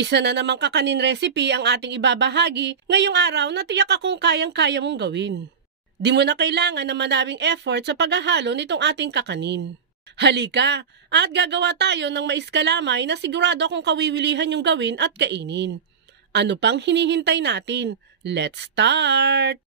Isa na namang kakanin recipe ang ating ibabahagi ngayong araw na tiyak akong kayang-kaya mong gawin. Di mo na kailangan na maraming effort sa paghahalo nitong ating kakanin. Halika at gagawa tayo ng mais kalamay na sigurado akong kawiwilihan yung gawin at kainin. Ano pang hinihintay natin? Let's start!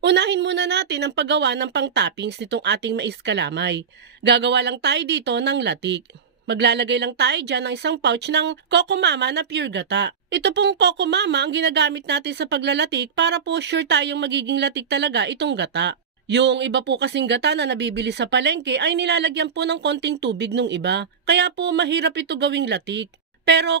Unahin muna natin ang paggawa ng pang-toppings nitong ating mais kalamay. Gagawa lang tayo dito ng latik. Maglalagay lang tayo dyan ng isang pouch ng Coco Mama na pure gata. Ito pong Coco Mama ang ginagamit natin sa paglalatik para po sure tayong magiging latik talaga itong gata. Yung iba po kasing gata na nabibili sa palengke ay nilalagyan po ng konting tubig nung iba. Kaya po mahirap ito gawing latik. Pero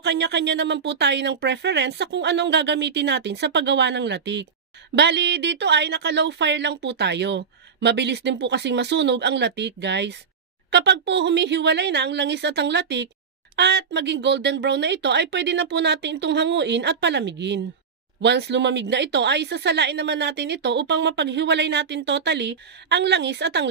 kanya-kanya naman po tayo ng preference sa kung anong gagamitin natin sa paggawa ng latik. Bali, dito ay naka-low fire lang po tayo. Mabilis din po kasing masunog ang latik, guys. Kapag po humihiwalay na ang langis at ang latik, at maging golden brown na ito ay pwede na po natin itong hanguin at palamigin. Once lumamig na ito ay sasalain naman natin ito upang mapaghiwalay natin totally ang langis at ang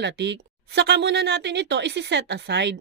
latik. Saka muna natin ito isi-set aside.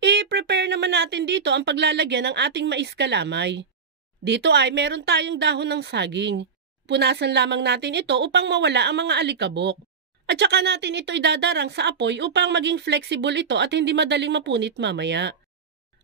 I-prepare naman natin dito ang paglalagyan ng ating mais kalamay. Dito ay meron tayong dahon ng saging. Punasan lamang natin ito upang mawala ang mga alikabok. At saka natin ito idadarang sa apoy upang maging flexible ito at hindi madaling mapunit mamaya.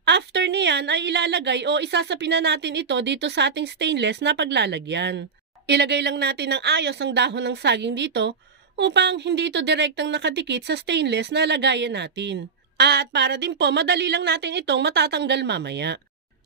After niyan ay ilalagay o isasapin na natin ito dito sa ating stainless na paglalagyan. Ilagay lang natin ng ayos ang dahon ng saging dito upang hindi ito direktang nakadikit sa stainless na lagayan natin. At para din po madali lang natin itong matatanggal mamaya.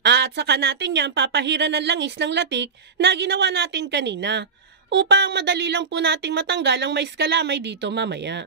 At saka natin yan papahira ng langis ng latik na ginawa natin kanina upang madali lang po nating matanggal ang mais kalamay dito mamaya.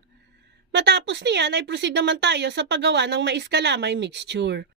Matapos niyan ay proceed naman tayo sa paggawa ng mais kalamay mixture.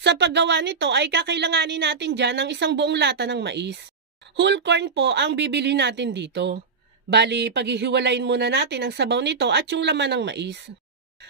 Sa paggawa nito ay kakailanganin natin dyan ng isang buong lata ng mais. Whole corn po ang bibili natin dito. Bali, paghihiwalayin muna natin ang sabaw nito at yung laman ng mais.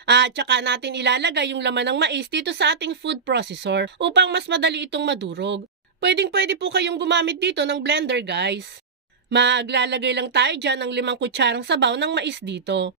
At saka natin ilalagay yung laman ng mais dito sa ating food processor upang mas madali itong madurog. Pwedeng pwede po kayong gumamit dito ng blender guys. Maglalagay lang tayo dyan ng limang kutsarang sabaw ng mais dito.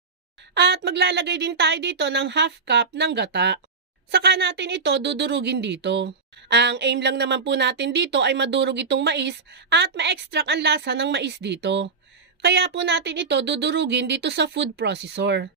At maglalagay din tayo dito ng half cup ng gata. Saka natin ito dudurugin dito. Ang aim lang naman po natin dito ay madurog itong mais at ma-extract ang lasa ng mais dito. Kaya po natin ito dudurugin dito sa food processor.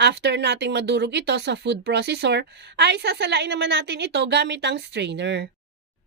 After nating madurog ito sa food processor, ay sasalain naman natin ito gamit ang strainer.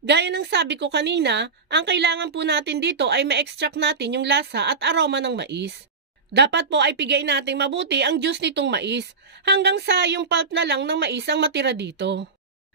Gaya ng sabi ko kanina, ang kailangan po natin dito ay ma-extract natin yung lasa at aroma ng mais. Dapat po ay pigay natin mabuti ang juice nitong mais hanggang sa yung pulp na lang ng mais ang matira dito.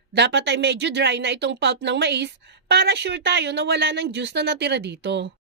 Dapat ay medyo dry na itong pulp ng mais para sure tayo na wala ng juice na natira dito.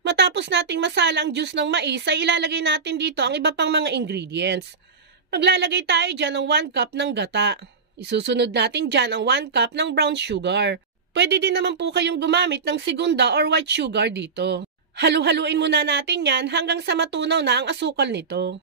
Matapos nating masala ang juice ng mais ay ilalagay natin dito ang iba pang mga ingredients. Maglalagay tayo dyan ng 1 cup ng gata. Isusunod natin dyan ang 1 cup ng brown sugar. Pwede din naman po kayong gumamit ng segunda or white sugar dito. Halu-haluin muna natin yan hanggang sa matunaw na ang asukal nito.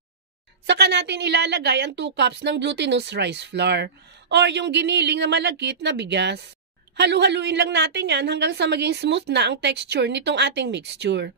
Saka natin ilalagay ang 2 cups ng glutinous rice flour or yung giniling na malagkit na bigas. Halu-haluin lang natin yan hanggang sa maging smooth na ang texture nitong ating mixture.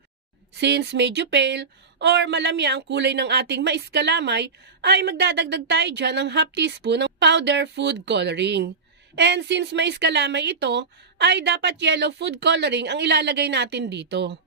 Since medyo pale or malamya ang kulay ng ating mais kalamay, ay magdadagdag tayo dyan ng half teaspoon ng powder food coloring. And since mais kalamay ito, ay dapat yellow food coloring ang ilalagay natin dito.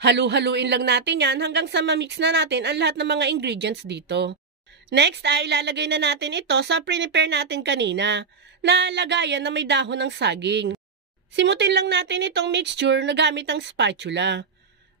Halu-haluin lang natin yan hanggang sa mamix na natin ang lahat ng mga ingredients dito. Next ay ilalagay na natin ito sa prepare natin kanina na lagayan na may dahon ng saging. Simutin lang natin itong mixture na gamit ang spatula.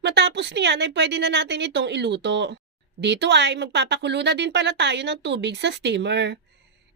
Matapos niyan ay pwede na natin itong iluto. Dito ay magpapakulo na din pala tayo ng tubig sa steamer.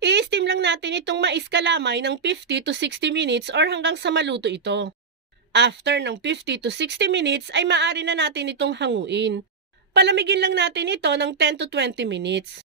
I-steam lang natin itong mais kalamay ng 50 to 60 minutes or hanggang sa maluto ito. After ng 50 to 60 minutes ay maaari na natin itong hanguin. Palamigin lang natin ito ng 10 to 20 minutes.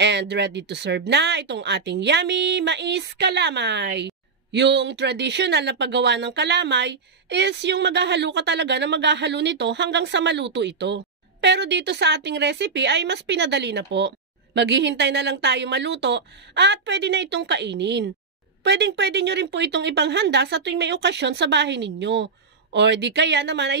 And ready to serve na itong ating yummy mais kalamay. Yung traditional na paggawa ng kalamay is yung maghahalo ka talaga na maghahalo nito hanggang sa maluto ito. Pero dito sa ating recipe ay mas pinadali na po. Maghihintay na lang tayo maluto at pwede na itong kainin. Pwedeng pwede nyo rin po itong ipanghanda sa tuwing may okasyon sa bahay ninyo. Or di kaya naman ay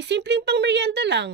simpleng pang merienda lang.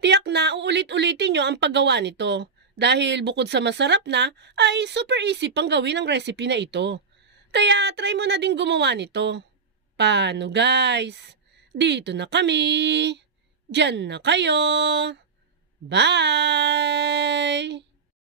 Tiyak na uulit-ulitin nyo ang paggawa nito. Dahil bukod sa masarap na, ay super easy pang gawin ang recipe na ito. Kaya try mo na din gumawa nito. Paano guys? Dito na kami. Diyan na kayo. Bye!